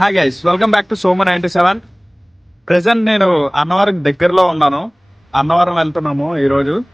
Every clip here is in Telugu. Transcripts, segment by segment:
Hi guys welcome back to Soma ninety seven present నేను అన్నవరం దగ్గరలో ఉన్నాను. అన్నవరం వెళ్తున్నాము ఈరోజు.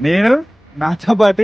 నేను నాతో పాటు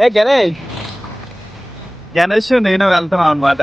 ఏ గణేష్! గణేష్ నేను వెళ్తున్నాను అనమాట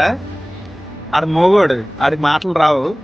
అది మోగోడు. అది మాటలు రావు.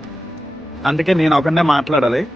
అందుకే నేను ఒకనే మాట్లాడాలి.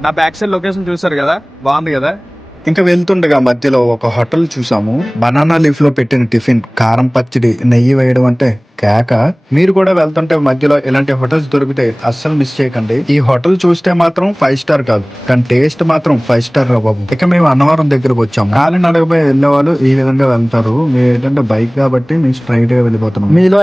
నా బ్యాక్ సైడ్ లొకేషన్ చూసారు కదా? బాగుంది కదా? ఇంకా వెళ్తుండగా మధ్యలో ఒక హోటల్ చూసాము. బనానా లీఫ్లో పెట్టిన టిఫిన్ కారం పచ్చడి నెయ్యి వేయడం అంటే కేక మీరు కూడా వెళ్తుంటే మధ్యలో ఇలాంటి హోటల్స్ దొరికితే అస్సలు మిస్ చేయకండి. ఈ హోటల్ చూస్తే మాత్రం ఫైవ్ స్టార్ కాదు. కానీ టేస్ట్ మాత్రం ఫైవ్ స్టార్ రా బాబు. ఇక మేము అన్నవరం దగ్గరకు వచ్చాము. కాలి నడకపై వెళ్ళే వాళ్ళు ఈ విధంగా వెళ్తారు. మీరు ఏంటంటే బైక్ కాబట్టి మేము స్ట్రైట్గా వెళ్ళిపోతున్నాం. మీలో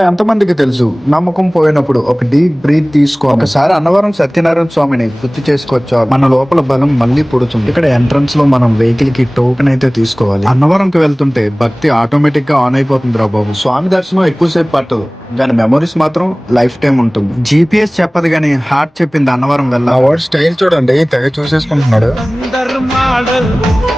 ఎంతమందికి తెలుసు? నమ్మకం పోయినప్పుడు ఒక డీప్ బ్రీత్ తీసుకో. ఒకసారి అన్నవరం సత్యనారాయణ స్వామిని గుర్తు చేసుకొచ్చా మన లోపల బలం మళ్ళీ పుడుతుంది. ఇక్కడ ఎంట్రన్స్లో మనం వెహికల్కి టోకెన్ అయితే తీసుకోవాలి. అన్నవరంకి వెళ్తుంటే భక్తి ఆటోమేటిక్గా ఆన్ అయిపోతుంది రా బాబు. స్వామి దర్శనం ఎక్కువసేపు పట్టదు. కానీ మెమరీస్ మాత్రం లైఫ్ టైం ఉంటుంది జీపీఎస్ చెప్పదు కానీ హార్ట్ చెప్పింది అన్నవరం వెళ్ళ వాడు స్టైల్ చూడండి తెగ చూసేసుకుంటున్నాడు.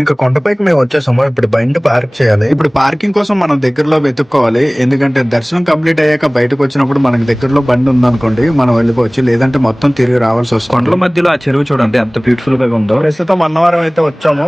ఇంకా కొండపైకి మేము వచ్చేసాము ఇప్పుడు బండి పార్క్ చేయాలి. ఇప్పుడు పార్కింగ్ కోసం మనం దగ్గరలో వెతుక్కోవాలి. ఎందుకంటే దర్శనం కంప్లీట్ అయ్యాక బయటకు వచ్చినప్పుడు మనకి దగ్గరలో బండి ఉందనుకోండి మనం వెళ్ళిపోవచ్చు. లేదంటే మొత్తం తిరిగి రావాల్సి వస్తుంది. కొండల మధ్యలో ఆ చెరువు చూడండి ఎంత బ్యూటిఫుల్గా ఉందో. ప్రస్తుతం అన్నవరం అయితే వచ్చాము.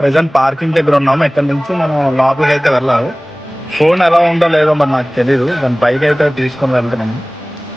ప్రెసెంట్ పార్కింగ్ దగ్గర ఉన్నాము. ఇక్కడ నుంచి మనం లోపలికి అయితే వెళ్ళాలి. ఫోన్ ఎలా ఉందో లేదో మరి నాకు తెలియదు దాని పైకి అయితే తీసుకొని వెళ్తున్నాము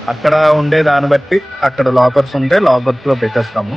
అక్కడ ఉండే దాన్ని బట్టి అక్కడ లాకర్స్ ఉంటే లాకర్స్లో పెట్టేస్తాము.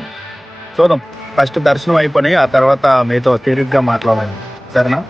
చూద్దాం. ఫస్ట్ దర్శనం అయిపోయి ఆ తర్వాత మీతో తిరిగ్గా మాట్లాడాలి సరేనా?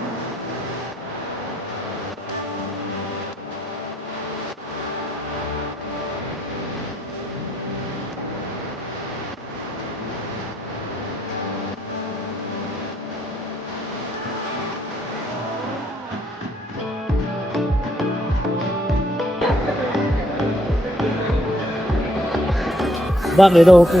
ఏదో ఓకే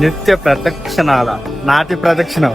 నిత్య ప్రదక్షిణాల నాటి ప్రదక్షిణ.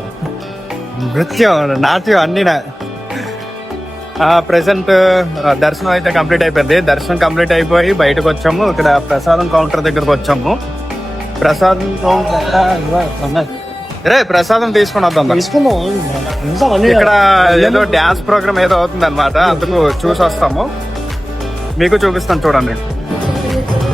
నృత్యం నాట్యం అన్ని ప్రెసెంట్ దర్శనం అయితే కంప్లీట్ అయిపోయింది. దర్శనం కంప్లీట్ అయిపోయి బయటకు వచ్చాము. ఇక్కడ ప్రసాదం కౌంటర్ దగ్గరకు వచ్చాము. ప్రసాదం కౌంటర్ రే ప్రసాదం తీసుకుని వద్దాం. ఇక్కడ ఏదో డ్యాన్స్ ప్రోగ్రామ్ ఏదో అవుతుంది అనమాట అందుకు చూసి వస్తాము. మీకు చూపిస్తాను చూడండి.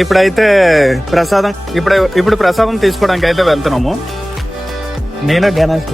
ఇప్పుడైతే ప్రసాదం ఇప్పుడు ఇప్పుడు ప్రసాదం తీసుకోవడానికి అయితే వెళ్తున్నాము. నేను గణేష్.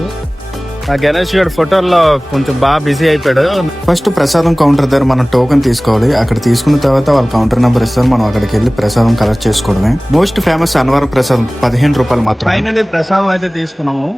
ఆ గణేష్ గారి ఫోటోల్లో కొంచెం బాగా బిజీ అయిపోయాడు. ఫస్ట్ ప్రసాదం కౌంటర్ దగ్గర మనం టోకెన్ తీసుకోవాలి. అక్కడ తీసుకున్న తర్వాత వాళ్ళ కౌంటర్ నెంబర్ ఇస్తారు. మనం అక్కడికి వెళ్ళి ప్రసాదం కలెక్ట్ చేసుకోవడమే. మోస్ట్ ఫేమస్ అన్నవరం ప్రసాదం పదిహేను రూపాయలు మాత్రం ఫైనల్ ప్రసాదం అయితే తీసుకున్నాము.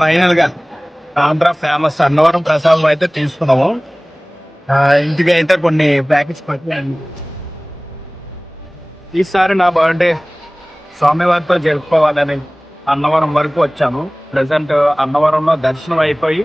ఫైనల్గా ఆంధ్ర ఫేమస్ అన్నవరం ప్రసాదం అయితే తీసుకున్నాము. ఇంటికి అయితే కొన్ని ప్యాకెట్స్ పట్టాను ఈసారి నా బర్త్డే. స్వామివారితో జరుపుకోవాలని అన్నవరం వరకు వచ్చాను. ప్రజెంట్ అన్నవరంలో దర్శనం అయిపోయి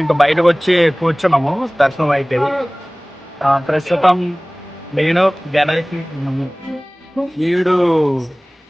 ఇంకా బయటకు వచ్చి కూర్చున్నాము. దర్శనం అయిపోయి ప్రస్తుతం నేను గణేష్ వీడు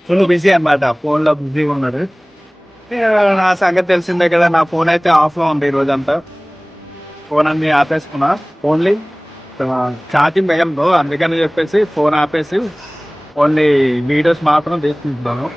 ఫుల్ బిజీ అనమాట ఫోన్లో బిజీగా ఉన్నాడు. నా సంగతి తెలిసిందే కదా నా ఫోన్ అయితే ఆఫ్లో ఉంది ఈ రోజంతా ఫోన్ అన్ని ఆపేసుకున్నా. ఓన్లీ ఛార్జింగ్ వేయలేదు అందుకని చెప్పేసి ఫోన్ ఆపేసి ఓన్లీ వీడియోస్ మాత్రం తీసుకుంటున్నాను.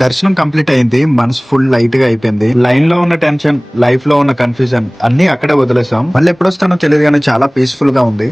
దర్శనం కంప్లీట్ అయింది. మనసు ఫుల్ లైట్గా అయిపోయింది. లైన్లో ఉన్న టెన్షన్ లైఫ్లో ఉన్న కన్ఫ్యూజన్ అన్ని అక్కడే వదిలేసాం. మళ్ళీ ఎప్పుడు వస్తానో తెలియదు కానీ చాలా పీస్ఫుల్గా ఉంది.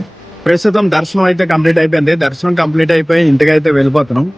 ప్రస్తుతం దర్శనం అయితే కంప్లీట్ అయిపోయింది. దర్శనం కంప్లీట్ అయిపోయి ఇంటికి అయితే వెళ్ళిపోతున్నాం.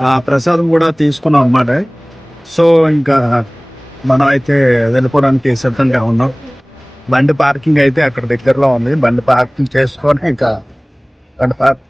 ఆ ప్రసాదం కూడా తీసుకున్నాం అన్నమాట. సో ఇంకా మనం అయితే వెళ్ళిపోవడానికి సిద్ధంగా ఉన్నాం. బండి పార్కింగ్ అయితే అక్కడ దగ్గరలో ఉంది. బండి పార్కింగ్ చేసుకొని ఇంకా బండి పార్క్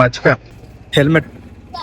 మర్చిపోయాం. హెల్మెట్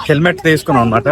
హెల్మెట్ తీసుకున్నాం అనమాట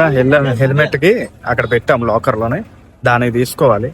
హెల్మెట్కి అక్కడ పెట్టాం లాకర్లోనే దానికి తీసుకోవాలి.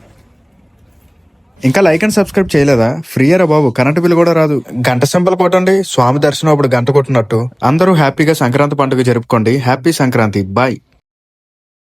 ఇంకా లైక్ అండ్ సబ్స్క్రైబ్ చేయలేదా? ఫ్రీ అరా బాబు కరెంట్ బిల్ కూడా రాదు. గంట సింబల్ కొట్టండి స్వామి దర్శనం అప్పుడు గంట కొట్టినట్టు. అందరూ హ్యాపీగా సంక్రాంతి పండుగ జరుపుకోండి. హ్యాపీ సంక్రాంతి. బాయ్